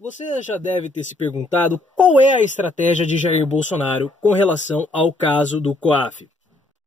Você já deve ter se perguntado qual é a estratégia de Jair Bolsonaro com relação ao caso do COAF.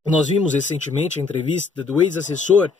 Nós vimos recentemente a entrevista do ex-assessor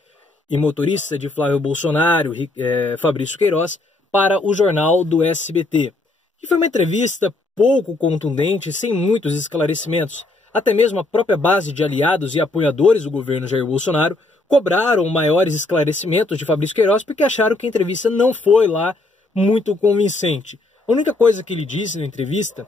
e motorista de Flávio Bolsonaro, é, Fabrício Queiroz, para o jornal do SBT. E foi uma entrevista pouco contundente, sem muitos esclarecimentos. Até mesmo a própria base de aliados e apoiadores do governo Jair Bolsonaro cobraram maiores esclarecimentos de Fabrício Queiroz porque acharam que a entrevista não foi lá muito convincente. A única coisa que ele disse na entrevista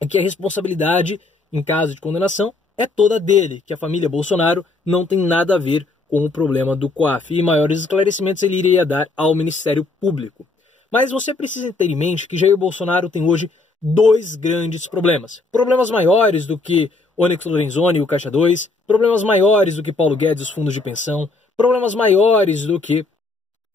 é que a responsabilidade em caso de condenação é toda dele, que a família Bolsonaro não tem nada a ver com o problema do COAF e maiores esclarecimentos ele iria dar ao Ministério Público. Mas você precisa ter em mente que Jair Bolsonaro tem hoje dois grandes problemas. Problemas maiores do que Onyx Lorenzoni e o Caixa 2, problemas maiores do que Paulo Guedes e os fundos de pensão, problemas maiores do que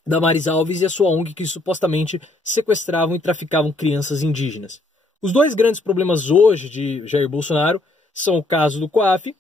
Damares Alves e a sua ONG que supostamente sequestravam e traficavam crianças indígenas. Os dois grandes problemas hoje de Jair Bolsonaro são o caso do COAF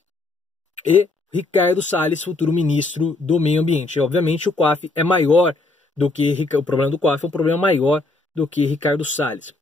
e Ricardo Salles, futuro ministro do Meio Ambiente. E, obviamente, o COAF é maior do que o problema do COAF é um problema maior do que Ricardo Salles.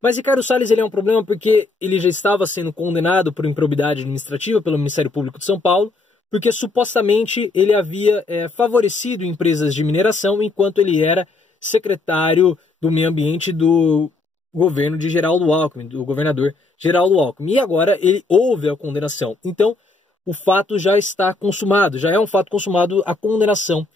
Mas Ricardo Salles ele é um problema porque ele já estava sendo condenado por improbidade administrativa pelo Ministério Público de São Paulo, porque supostamente ele havia é, favorecido empresas de mineração enquanto ele era secretário do Meio Ambiente do governo de Geraldo Alckmin, do governador Geraldo Alckmin. E agora ele houve a condenação. Então, o fato já está consumado, já é um fato consumado a condenação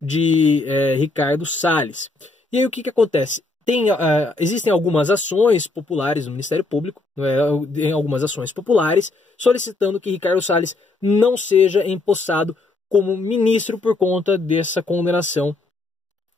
de é, Ricardo Salles. E aí o que, que acontece? Tem, uh, existem algumas ações populares no Ministério Público, é, tem algumas ações populares, solicitando que Ricardo Salles não seja empossado como ministro por conta dessa condenação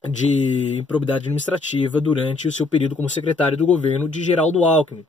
de improbidade administrativa durante o seu período como secretário do governo de Geraldo Alckmin.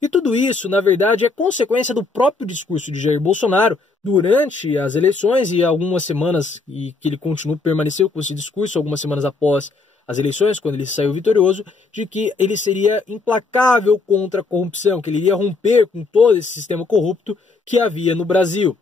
E tudo isso, na verdade, é consequência do próprio discurso de Jair Bolsonaro durante as eleições e algumas semanas e que ele continuou permaneceu com esse discurso algumas semanas após as eleições, quando ele saiu vitorioso, de que ele seria implacável contra a corrupção, que ele iria romper com todo esse sistema corrupto que havia no Brasil.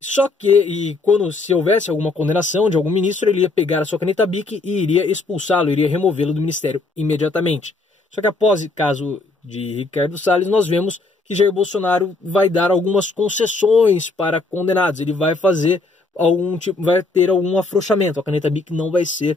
Só que, e quando se houvesse alguma condenação de algum ministro, ele ia pegar a sua caneta BIC e iria expulsá-lo, iria removê-lo do ministério imediatamente. Só que após o caso de Ricardo Salles, nós vemos que Jair Bolsonaro vai dar algumas concessões para condenados. Ele vai fazer algum tipo, vai ter algum afrouxamento. A caneta BIC não vai ser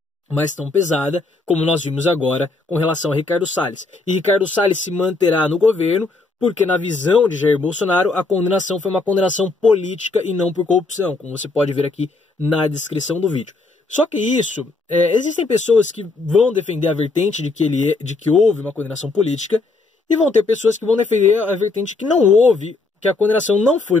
mais tão pesada como nós vimos agora com relação a Ricardo Salles. E Ricardo Salles se manterá no governo porque na visão de Jair Bolsonaro a condenação foi uma condenação política e não por corrupção, como você pode ver aqui na descrição do vídeo. Só que isso, é, existem pessoas que vão defender a vertente de que, ele, é, de que houve uma condenação política e vão ter pessoas que vão defender a vertente que não houve, que a condenação não foi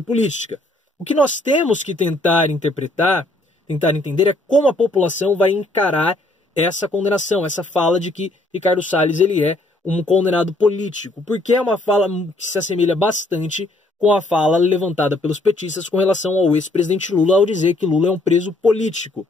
política. O que nós temos que tentar interpretar tentar entender é como a população vai encarar essa condenação, essa fala de que Ricardo Salles ele é um condenado político, porque é uma fala que se assemelha bastante com a fala levantada pelos petistas com relação ao ex-presidente Lula ao dizer que Lula é um preso político.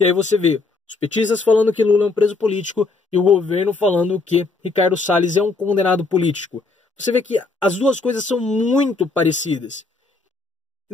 E aí você vê os petistas falando que Lula é um preso político e o governo falando que Ricardo Salles é um condenado político. Você vê que as duas coisas são muito parecidas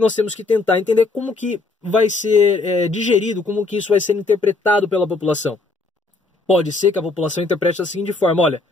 nós temos que tentar entender como que vai ser é, digerido, como que isso vai ser interpretado pela população. Pode ser que a população interprete assim de forma, olha,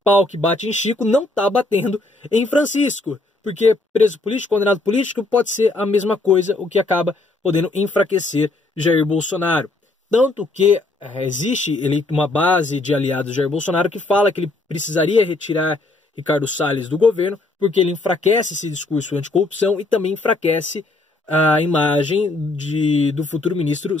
pau que bate em Chico não está batendo em Francisco, porque preso político, condenado político pode ser a mesma coisa, o que acaba podendo enfraquecer Jair Bolsonaro. Tanto que é, existe ele, uma base de aliados de Jair Bolsonaro que fala que ele precisaria retirar Ricardo Salles do governo, porque ele enfraquece esse discurso anticorrupção e também enfraquece a imagem de, do futuro ministro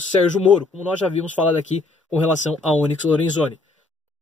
Sérgio Moro, como nós já havíamos falado aqui com relação a Onyx Lorenzoni.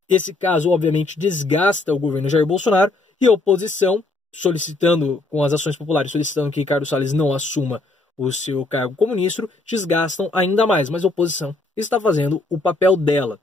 Esse caso, obviamente, desgasta o governo Jair Bolsonaro e a oposição, solicitando, com as ações populares, solicitando que Ricardo Salles não assuma o seu cargo como ministro, desgastam ainda mais. Mas a oposição está fazendo o papel dela.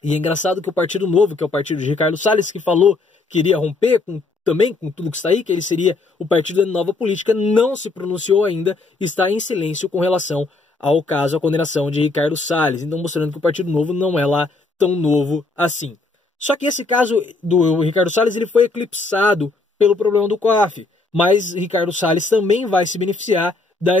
E é engraçado que o Partido Novo, que é o partido de Ricardo Salles, que falou que iria romper com, também com tudo que está aí, que ele seria o partido da nova política, não se pronunciou ainda, está em silêncio com relação ao caso, a condenação de Ricardo Salles. Então, mostrando que o Partido Novo não é lá tão novo assim. Só que esse caso do Ricardo Salles ele foi eclipsado pelo problema do COAF, mas Ricardo Salles também vai se beneficiar da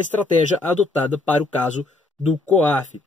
estratégia adotada para o caso do COAF.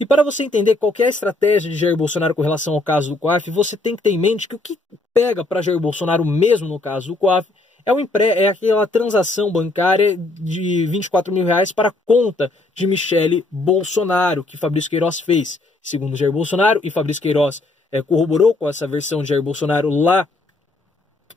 E para você entender qual é estratégia de Jair Bolsonaro com relação ao caso do COAF, você tem que ter em mente que o que pega para Jair Bolsonaro mesmo no caso do COAF é, um empre... é aquela transação bancária de 24 mil reais para a conta de Michele Bolsonaro, que Fabrício Queiroz fez. Segundo Jair Bolsonaro, e Fabrício Queiroz é, corroborou com essa versão de Jair Bolsonaro lá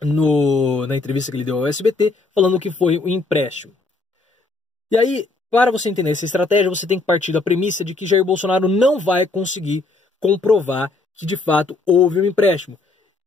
no... na entrevista que ele deu ao SBT, falando que foi um empréstimo. E aí, para você entender essa estratégia, você tem que partir da premissa de que Jair Bolsonaro não vai conseguir comprovar que de fato houve um empréstimo.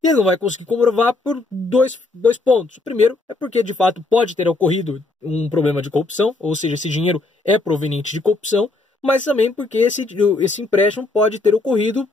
E ele não vai conseguir comprovar por dois, dois pontos. O primeiro é porque de fato pode ter ocorrido um problema de corrupção, ou seja, esse dinheiro é proveniente de corrupção, mas também porque esse, esse empréstimo pode ter ocorrido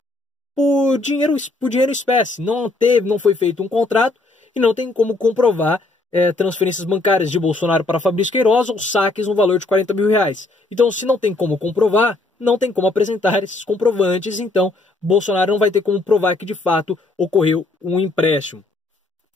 por dinheiro, por dinheiro espécie. Não teve, não foi feito um contrato e não tem como comprovar é, transferências bancárias de Bolsonaro para Fabrício Queiroz ou saques no valor de 40 mil reais. Então, se não tem como comprovar, não tem como apresentar esses comprovantes, então Bolsonaro não vai ter como provar que de fato ocorreu um empréstimo.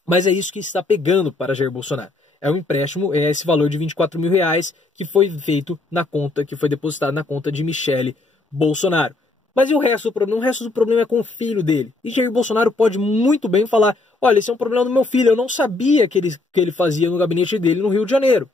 Mas é isso que está pegando para Jair Bolsonaro. É um empréstimo, é esse valor de 24 mil reais que foi feito na conta, que foi depositado na conta de Michele Bolsonaro. Mas e o resto do problema? O resto do problema é com o filho dele. E Jair Bolsonaro pode muito bem falar: olha, esse é um problema do meu filho, eu não sabia que ele, que ele fazia no gabinete dele no Rio de Janeiro.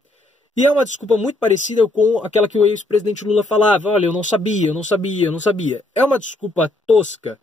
E é uma desculpa muito parecida com aquela que o ex-presidente Lula falava: olha, eu não sabia, eu não sabia, eu não sabia. É uma desculpa tosca?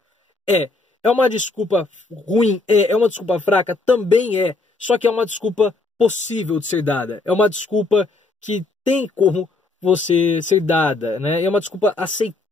É. É uma desculpa ruim? É. É uma desculpa fraca? Também é. Só que é uma desculpa possível de ser dada. É uma desculpa que tem como você ser dada, né? É uma desculpa aceitável.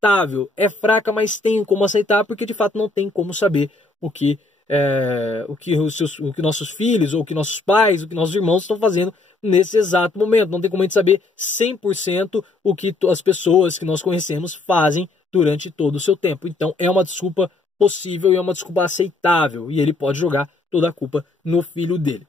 É fraca, mas tem como aceitar, porque de fato não tem como saber o que é, o, que os seus, o que nossos filhos, ou o que nossos pais, o que nossos irmãos estão fazendo nesse exato momento. Não tem como a gente saber 100% o que as pessoas que nós conhecemos fazem durante todo o seu tempo. Então é uma desculpa possível e é uma desculpa aceitável. E ele pode jogar toda a culpa no filho dele.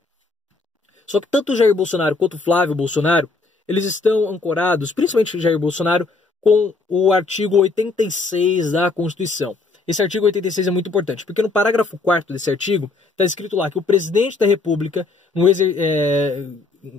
Só que tanto Jair Bolsonaro quanto Flávio Bolsonaro eles estão ancorados, principalmente Jair Bolsonaro, com o artigo 86 da Constituição. Esse artigo 86 é muito importante, porque no parágrafo 4 desse artigo está escrito lá que o presidente da República, no exer, é,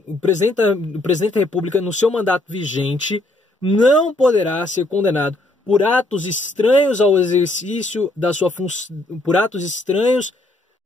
o, presidente, o presidente da República, no seu mandato vigente, não poderá ser condenado por atos estranhos ao exercício da sua função, por atos estranhos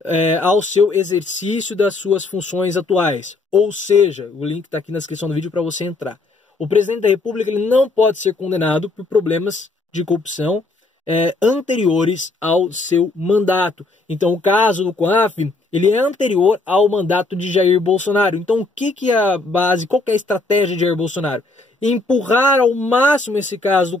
é, ao seu exercício das suas funções atuais. Ou seja, o link está aqui na descrição do vídeo para você entrar. O presidente da República ele não pode ser condenado por problemas de corrupção é, anteriores ao seu mandato. Então, o caso do COAF ele é anterior ao mandato de Jair Bolsonaro. Então, o que, que é a base, qual é a estratégia de Jair Bolsonaro? Empurrar ao máximo esse caso do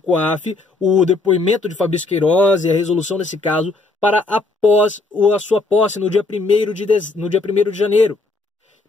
COAF, o depoimento de Fabrício Queiroz e a resolução desse caso para após a sua posse no dia 1 de, no dia 1 de janeiro.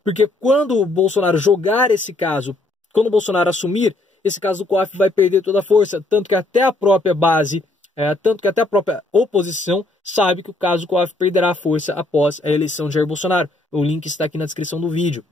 Porque quando o Bolsonaro jogar esse caso, quando o Bolsonaro assumir, esse caso do COAF vai perder toda a força, tanto que até a própria base, é, tanto que até a própria oposição sabe que o caso do COAF perderá a força após a eleição de Jair Bolsonaro. O link está aqui na descrição do vídeo.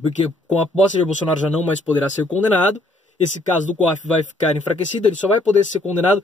Porque com a posse de Jair Bolsonaro já não mais poderá ser condenado, esse caso do COAF vai ficar enfraquecido, ele só vai poder ser condenado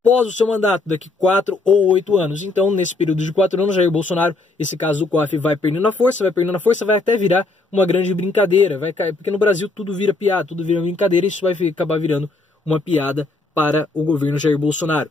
após o seu mandato, daqui quatro ou oito anos. Então, nesse período de quatro anos, Jair Bolsonaro, esse caso do COAF vai perdendo a força, vai perdendo a força, vai até virar uma grande brincadeira. Vai cair, porque no Brasil tudo vira piada, tudo vira brincadeira, e isso vai acabar virando uma piada para o governo Jair Bolsonaro.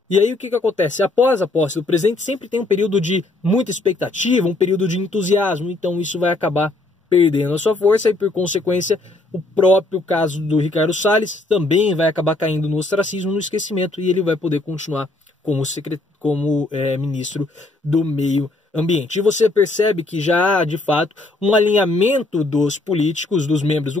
E aí o que, que acontece? Após a posse do presidente, sempre tem um período de muita expectativa, um período de entusiasmo, então isso vai acabar perdendo a sua força e, por consequência, o próprio caso do Ricardo Salles também vai acabar caindo no ostracismo, no esquecimento, e ele vai poder continuar como, secret... como é, ministro do Meio Ambiente. E você percebe que já há, de fato, um alinhamento dos políticos, dos membros do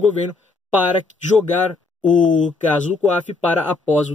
governo, para jogar o caso do COAF para após o,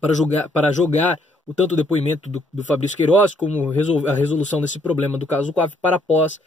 para jogar, para jogar o tanto o depoimento do, do Fabrício Queiroz como a resolução desse problema do caso do COAF para após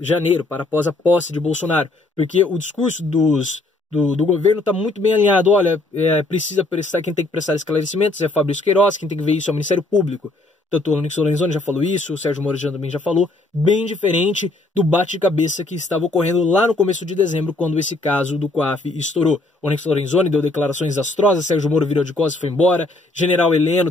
janeiro, para após a posse de Bolsonaro, porque o discurso dos, do, do governo está muito bem alinhado. Olha, é, precisa prestar, quem tem que prestar esclarecimentos é Fabrício Queiroz, quem tem que ver isso é o Ministério Público. Tanto o Onyx Lorenzoni já falou isso, o Sérgio Moro também já falou, bem diferente do bate-cabeça que estava ocorrendo lá no começo de dezembro, quando esse caso do COAF estourou. O Onyx Lorenzoni deu declarações desastrosas, Sérgio Moro virou de costas e foi embora, General Heleno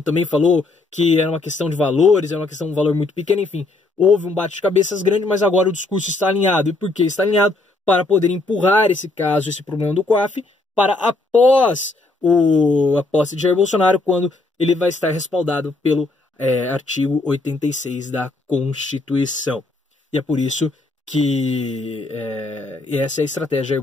também falou que era uma questão de valores, era uma questão de um valor muito pequeno, enfim houve um bate-cabeças grande, mas agora o discurso está alinhado. E por que está alinhado? Para poder empurrar esse caso, esse problema do COAF, para após o, a posse de Jair Bolsonaro quando ele vai estar respaldado pelo é, artigo 86 da Constituição. E é por isso que é, essa é a estratégia Jair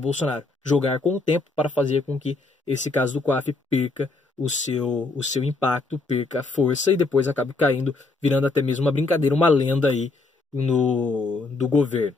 Bolsonaro: jogar com o tempo para fazer com que esse caso do COAF perca o seu, o seu impacto, perca a força e depois acabe caindo, virando até mesmo uma brincadeira, uma lenda aí no, do governo.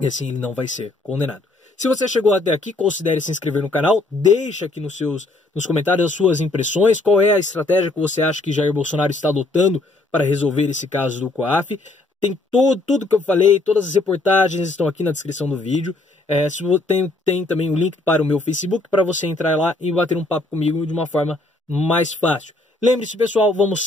E assim ele não vai ser condenado. Se você chegou até aqui, considere se inscrever no canal, deixa aqui nos seus nos comentários as suas impressões, qual é a estratégia que você acha que Jair Bolsonaro está adotando para resolver esse caso do COAF. Tem todo, tudo que eu falei, todas as reportagens estão aqui na descrição do vídeo. É, tem, tem também o link para o meu Facebook para você entrar lá e bater um papo comigo de uma forma mais fácil. Lembre-se, pessoal, vamos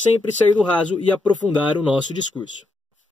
sempre sair do raso e aprofundar o nosso discurso.